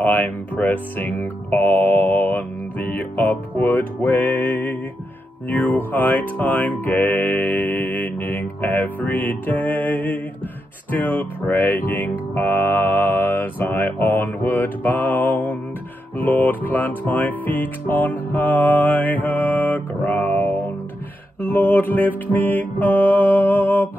I'm pressing on the upward way. New height I'm gaining every day. Still praying as I onward bound. Lord, plant my feet on higher ground. Lord, lift me up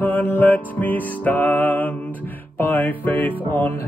and let me stand by faith on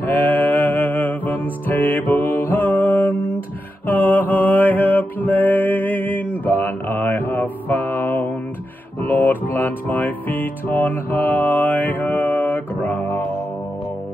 heaven's tableland a higher plane than I have found. Lord, plant my feet on higher ground.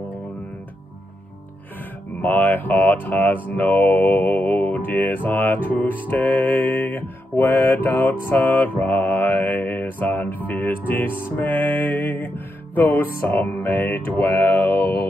My heart has no desire to stay where doubts arise and fears dismay. Though some may dwell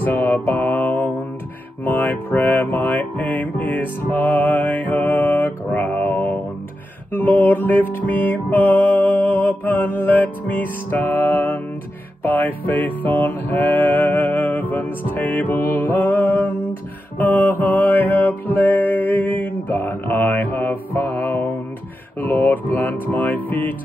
where these are bound, my prayer, my aim is higher ground. Lord, lift me up and let me stand by faith on heaven's tableland a higher plane than I have found. Lord, plant my feet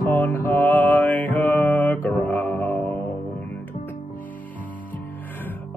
on higher ground.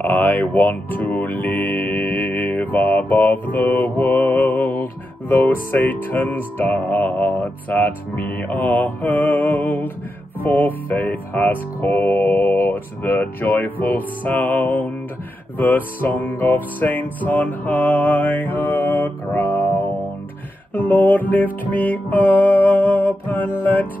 I want to live above the world, though Satan's darts at me are hurled. For faith has caught the joyful sound, the song of saints on higher ground. Lord, lift me up and let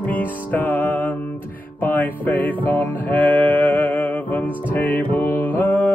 me stand by faith on heaven's table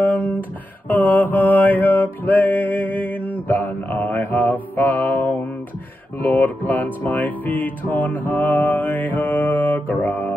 a higher plane than I have found. Lord, plant my feet on higher ground.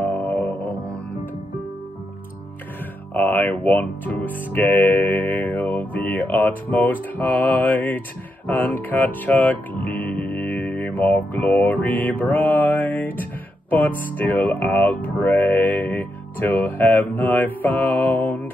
I want to scale the utmost height and catch a gleam of glory bright, but still I'll pray till heaven I found.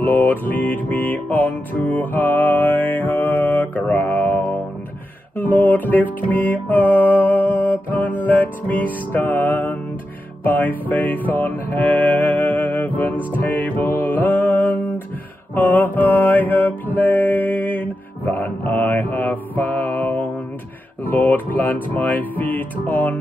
Lord, lead me on to higher ground. Lord, lift me up and let me stand by faith on heaven's tableland a higher plane than I have found. Lord, plant my feet on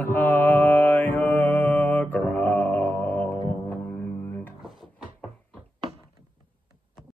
higher.